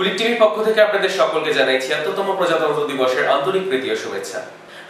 কুলিক টিভির পক্ষ থেকে আপনাদের সকলকে জানাই ছিয়াত্তরতম প্রজাতন্ত্র দিবসের আন্তরিক প্রীতি ও শুভেচ্ছা।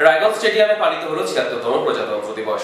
রায়গঞ্জ স্টেডিয়ামে পালিত হলো ছিয়াত্তরতম প্রজাতন্ত্র দিবস।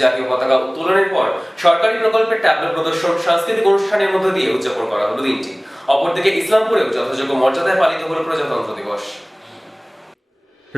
জাতীয় পতাকা উত্তোলনের পর সরকারি প্রকল্পের ট্যাবলেট প্রদর্শন, সাংস্কৃতিক অনুষ্ঠানের মধ্য দিয়ে উদযাপন করা হলো দিনটি। অপরদিকে ইসলামপুরেও যথাযোগ্য মর্যাদায় পালিত হলো প্রজাতন্ত্র দিবস।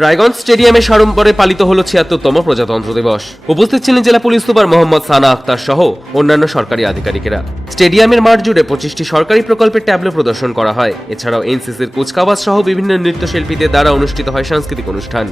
রায়গঞ্জ স্টেডিয়ামে সাড়ম্বরে পালিত হলো ছিয়াত্তরতম প্রজাতন্ত্র দিবস। উপস্থিত ছিলেন জেলা পুলিশ সুপার মোহাম্মদ সানা আক্তার সহ অন্যান্য সরকারি আধিকারিকেরা। স্টেডিয়ামের মাঠ জুড়ে পঁচিশটি সরকারি প্রকল্পের ট্যাবলো প্রদর্শন করা হয়। এছাড়াও এনসিসির কুচকাওয়াজ সহ বিভিন্ন নৃত্যশিল্পীদের দ্বারা অনুষ্ঠিত হয় সাংস্কৃতিক অনুষ্ঠান।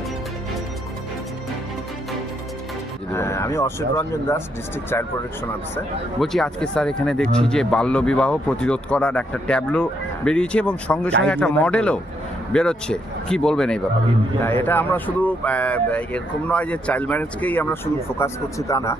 হ্যাঁ, আমি Ashok Ranjan Das district child protection officer. বলছি আজকে স্যার এখানে দেখছি যে বাল্য বিবাহ প্রতিরোধ করার একটা ট্যাবলো বেরিয়েছে এবং সঙ্গে সঙ্গে একটা মডেলও। বেরোচ্ছে। কি বলবেন এই ব্যাপারে? না, এটা আমরা শুধু এরকম নয় যে চাইল্ড ম্যারেজকেই আমরা শুধু ফোকাস করছি তা না।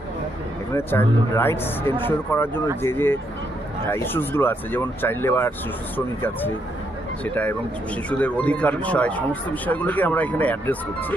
এখানে চাইল্ড রাইটস এনশিওর করার জন্য যে যে ইস্যুসগুলো আছে, যেমন চাইল্ড লেবার শিশু শ্রমিক আছে সেটা এবং শিশুদের অধিকার বিষয় সমস্ত বিষয়গুলোকে আমরা এখানে অ্যাড্রেস করছি।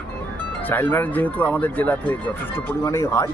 চাইল্ড ম্যারেজ যেহেতু আমাদের জেলাতে যথেষ্ট পরিমাণেই হয়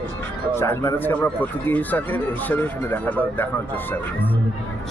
চাইল্ড ম্যারেজকে আমরা প্রতীকী হিসাবে হিসাবে এখানে দেখা দেখানোর চেষ্টা করি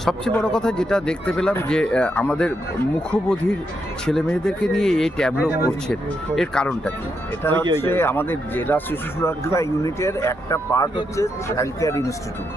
সবচেয়ে বড় কথা যেটা দেখতে পেলাম যে আমাদের মুখবোধির ছেলে মেয়েদেরকে নিয়ে এই ট্যাবলো করছেন। এর কারণটা কি? এটা হচ্ছে আমাদের জেলা শিশু সুরক্ষা ইউনিটের একটা পার্ট হচ্ছে চাইল্ড কেয়ার ইনস্টিটিউট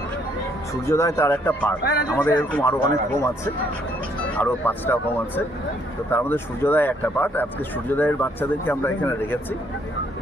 সূর্যোদয় তার একটা পার্ট আমাদের এরকম আরও অনেক হোম আছে। আরও পাঁচটা হোম আছে। তো তার মধ্যে সূর্যোদয় একটা পার্ট আজকে সূর্যোদয়ের বাচ্চাদেরকে আমরা এখানে রেখেছি।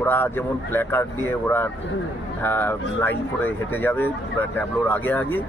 ওরা যেমন প্ল্যাকার্ড দিয়ে ওরা লাইন করে হেঁটে যাবে ওরা ট্যাবলোর আগে আগে,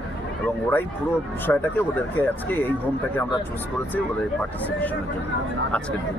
এবং ওরাই পুরো বিষয়টাকে ওদেরকে আজকে এই হোমটাকে আমরা চুজ করেছি, ওদের পার্টিসিপেশনের জন্য আজকের দিন।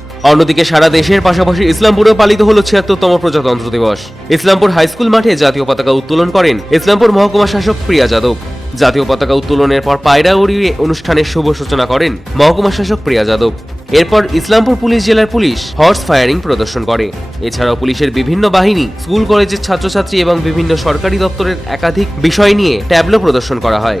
অন্যদিকে সারা দেশের পাশাপাশি ইসলামপুরেও পালিত হল ছিয়াত্তরতম প্রজাতন্ত্র দিবস। ইসলামপুর হাই স্কুল মাঠে জাতীয় পতাকা উত্তোলন করেন ইসলামপুর মহকুমা শাসক প্রিয়া যাদব। জাতীয় পতাকা উত্তোলনের পর পায়রা উড়িয়ে অনুষ্ঠানের শুভ সূচনা করেন মহকুমা শাসক প্রিয়া যাদব। এরপর ইসলামপুর পুলিশ জেলার পুলিশ হর্স ফায়ারিং প্রদর্শন করে। এছাড়াও পুলিশের বিভিন্ন বাহিনী, স্কুল, কলেজের ছাত্রছাত্রী এবং বিভিন্ন সরকারি দপ্তরের একাধিক বিষয় নিয়ে ট্যাবলো প্রদর্শন করা হয়।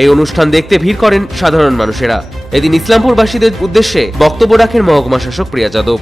এই অনুষ্ঠান দেখতে ভিড় করেন সাধারণ মানুষেরা। এদিন ইসলামপুরবাসীদের উদ্দেশ্যে বক্তব্য রাখেন মহকুমা শাসক প্রিয়া যাদব।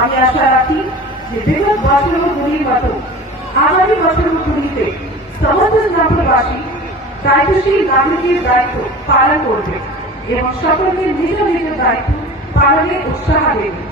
আমি আশা রাখি যে বিগত বছরগুলির মতো আগামী বছরগুলিতে সমস্ত নগরবাসী দায়িত্বশীল নাগরিকের দায়িত্ব পালন করবে এবং সকলকে নিজ নিজ দায়িত্ব পালনে উৎসাহ দেবে।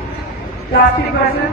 Plastic virgin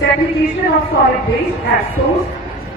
segregation of solid waste at source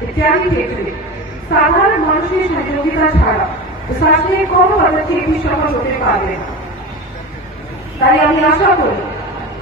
ইত্যাদি ক্ষেত্রে সাধারণ মানুষের সহযোগিতা ছাড়া শাসনের কোনো পদক্ষেপই সফল হতে পারবে না। তাই আমি আশা করি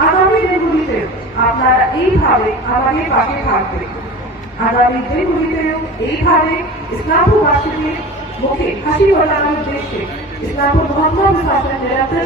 আগামী দিনগুলিতে আপনারা এইভাবে আমাদের পাশে থাকবেন। আগামী দিনগুলিতেও এইভাবে ইসলামপুরবাসীদের মুখে হাসি ফোটানোর উদ্দেশ্যে ইসলামপুর মোহাম্মদ শাসন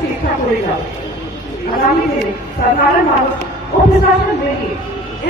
শিক্ষা করে যাবে আগামী দিনে সাধারণ মানুষ ও প্রশাসন মিলিয়ে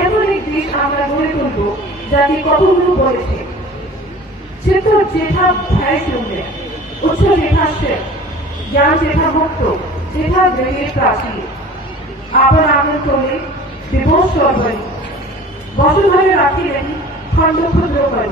এমন এক দেশ আমরা গড়ে তুলব যাকে কতগুলো বলেছে। চিত্র যেথা ভয় শূন্য উচ্চ যেথা সে জ্ঞান যেথা মুক্ত যেথা দেহের প্রাচীর। রাখিলেন করে।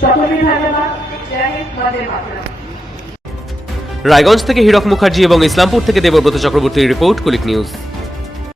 সকলে ধন্যবাদ। রায়গঞ্জ থেকে হীরক মুখার্জি এবং ইসলামপুর থেকে দেবব্রত চক্রবর্তীর রিপোর্ট, কুলিক নিউজ।